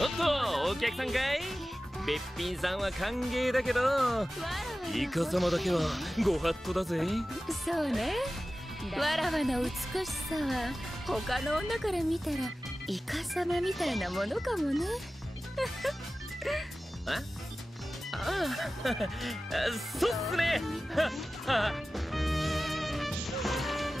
おっとお客さんかい？べっぴんさんは歓迎だけどイカ様だけはご法度だぜ。そうね。わらわの美しさは他の女から見たらイカ様みたいなものかもね。あ？ああ。そうっすね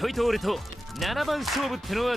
ちょいと俺と7番勝負ってのは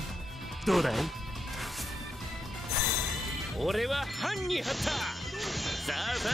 どうだい？俺は藩に張った。さあさ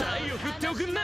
あ財を振っておくんな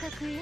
合格よ。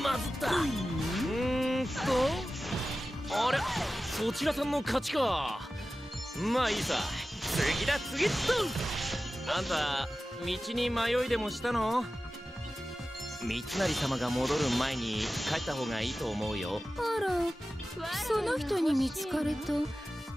まずったうんとあれそちらさんの勝ちか。まあいいさ。次だ次っと。あんた道に迷いでもしたの？三成様が戻る前に帰った方がいいと思うよ。あらその人に見つかると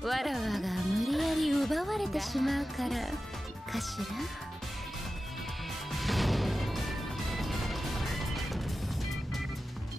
わらわが無理やり奪われてしまうからかしら？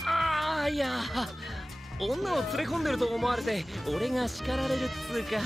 ああいや女を連れ込んでると思われて俺が叱られるっつうか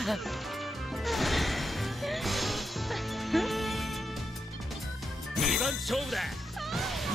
勝負だ。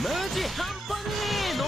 マジ半端ねえの。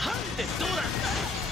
ハンってどうだ。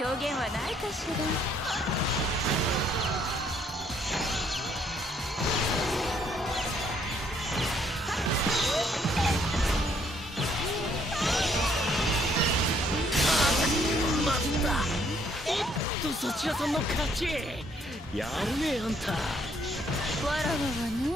表現はないかしら。そちらさんの勝ち。やるねあんた。わらわはね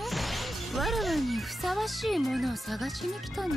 わらわにふさわしいものを探しに来たの。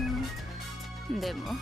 でも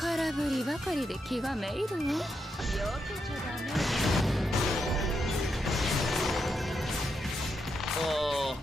空振りばかりで気がめいるわよけちゃダメああ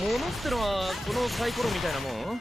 物ってのはこのサイコロみたいなもん？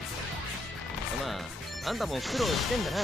まああんたも苦労してんだな。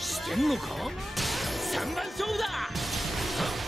し。てんのか？三番勝負だ！半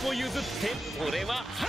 歩譲って俺は半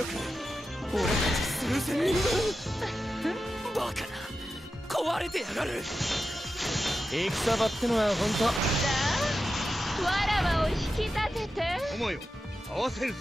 力俺たち数千人分バカな壊れてやがる。戦場ってのは本当。さあわらわを引き立てて。友よ合わせるぞ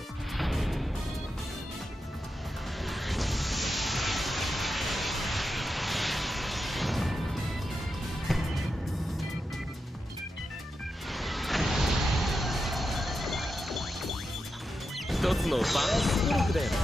のバランス力だよな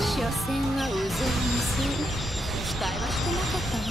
所詮はうぜに見せる。期待はしてなかったわ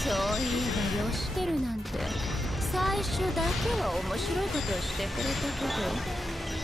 そういえばヨシテルなんて。最初だけは面白いことをしてくれたけど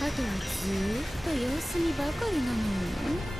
あとはずーっと様子見ばかりなのよ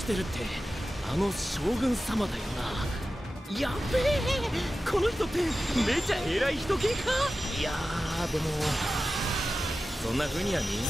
してるってあの将軍様だよな。やべえこの人ってめちゃ偉い人系か？いやーでもそんな風には見えない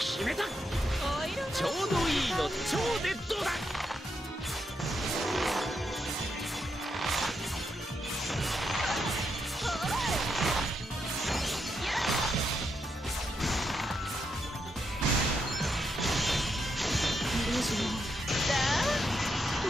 決めた。ちょうどいいの超デッドだ。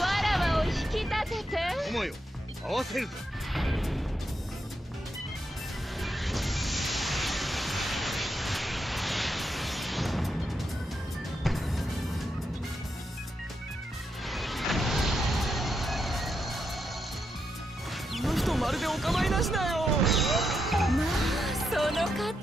わらわを引き立てて。友よ合わせるぞ。この人まるでお構いなしだよ。まあその刀。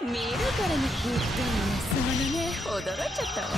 見るからにきっと安物ね。驚いちゃったわ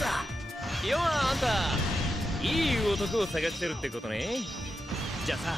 だ要はあんたいい男を探してるってことね。じゃあさ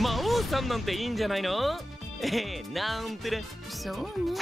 魔王さんなんていいんじゃないの？え えなんてね。そうね。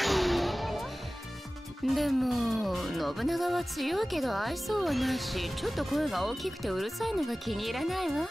でも信長は強いけど愛想はないしちょっと声が大きくてうるさいのが気に入らないわ。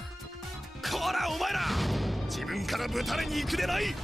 こらお前ら！自分からぶたれに行くでない！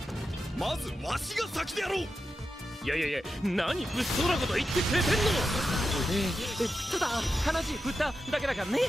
まずわしが先でやろういやいやいや何物騒なこと言ってくれてんの？ええただ話振っただけだからね。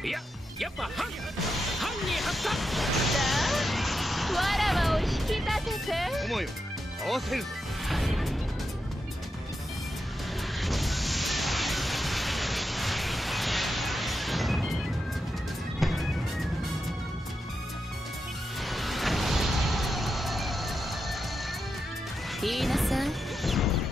超いややっぱ犯犯に貼ったわらわを引き立てて。友よ合わせるぞ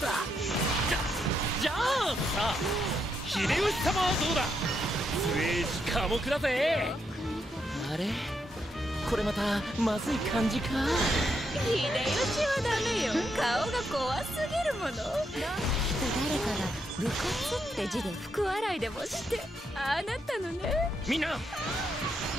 だじゃじゃあさ秀吉様はどうだ？末一寡黙だぜ。あれ？これまたまずい感じか？秀吉はダメよ。顔が怖すぎるもの。きっと誰かが「武骨」って字で福笑いでもしてああなったのね。みんな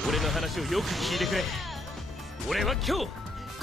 俺の話をよく聞いてくれ。俺は今日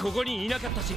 ここにいなかったし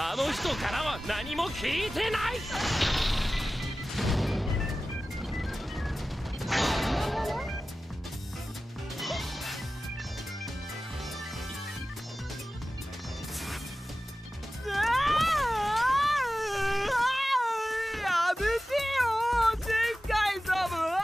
あの人からは何も聞いてない。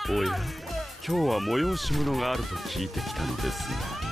おや今日は催し物があると聞いてきたのですが。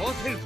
合わせるぞ。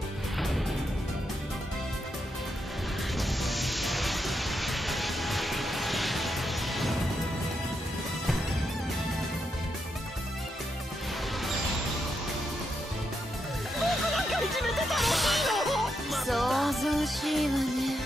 想像しいわね。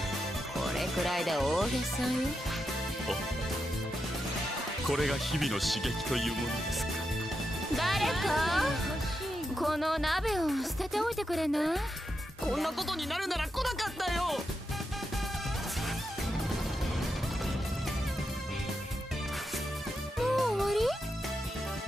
これくらいで大げさよ。これが日々の刺激というものですか。誰か？この鍋を捨てておいてくれない？こんなことになるなら来なかったよ。もう終わ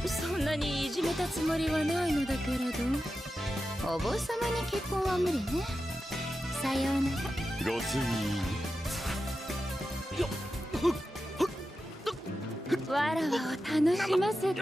り？そんなにいじめたつもりはないのだけれど。お坊様に結婚は無理ね。さようなら。ごつい。わらわを楽しませて。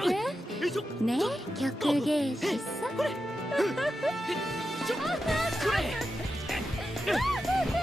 ね曲芸師さこれ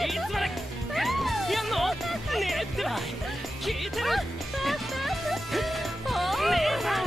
いつまでやんのねえってば聞いてる姉さん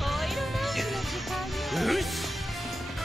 お色直しの時間よし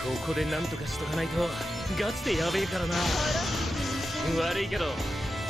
ここでなんとかしとかないとガチでやべえからな悪いけど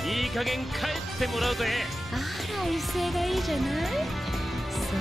いい加減帰ってもらうぜ。あら威勢がいいじゃない？そん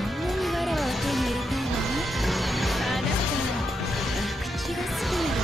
なにわらわを手に入れたいのねあなた口が好きなら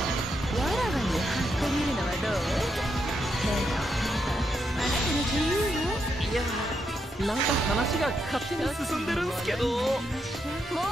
わらわに貼ってみるのはどう変なあなたの自由よいやなんか話が勝手に進んでるんすけど。もう終わ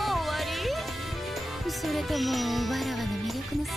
り？それともわらわの魅力のせい？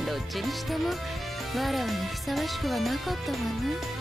どっちにしてもわらわにふさわしくはなかったわね。